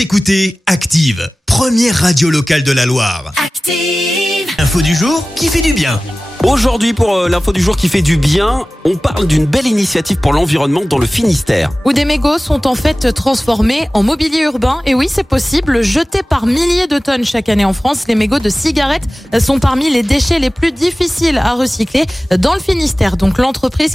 Vous écoutez Active, première radio locale de la Loire. Active. Info du jour qui fait du bien. Aujourd'hui, pour euh, l'info du jour qui fait du bien, on parle d'une belle initiative pour l'environnement dans le Finistère. Où des mégots sont en fait transformés en mobilier urbain. Et oui, c'est possible. Jetés par milliers de tonnes chaque année en France, les mégots de cigarettes sont parmi les déchets les plus difficiles à recycler dans le Finistère. Donc l'entreprise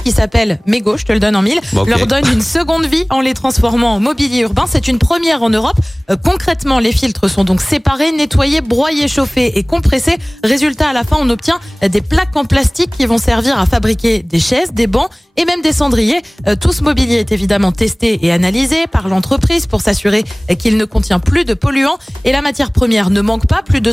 qui s'appelle Mégots, je te le donne en mille, leur donne une seconde vie en les transformant en mobilier urbain. C'est une première en Europe. Euh, concrètement, les filtres sont donc séparés, nettoyés, broyés, chauffés et compressés. Résultat, à la fin, on obtient des plaques en plastique qui vont servir à fabriquer des chaises, des bancs et même des cendriers. Euh, Tout ce mobilier est évidemment testé et analysé par l'entreprise pour s'assurer qu'il ne contient plus de polluants. Et la matière première ne manque pas. Plus de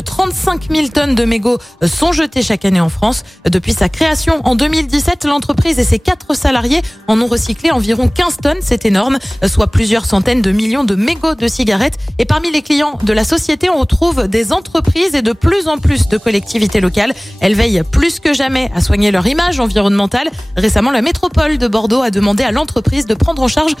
35 000 tonnes de mégots sont jetées chaque année en France. Depuis sa création en 2017, l'entreprise et ses quatre salariés en ont recyclé environ 15 tonnes. C'est énorme, soit plusieurs centaines de millions de mégots de cigarettes. Et parmi les clients de la société, on retrouve des entreprises et de plus en plus de collectivités locales. Elles veillent plus que jamais à soigner leur image environnementale. Récemment, la métropole de Bordeaux a demandé à l'entreprise de prendre en charge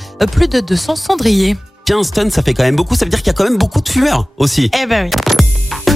euh, plus de 200 cendriers. 15 tonnes, ça fait quand même beaucoup. Ça veut dire qu'il y a quand même beaucoup de fumeurs aussi. Eh ben oui.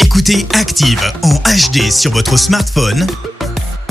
Écoutez Active en HD sur votre smartphone,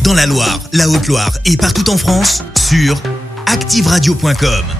dans la Loire, la Haute-Loire et partout en France, sur activeradio.com.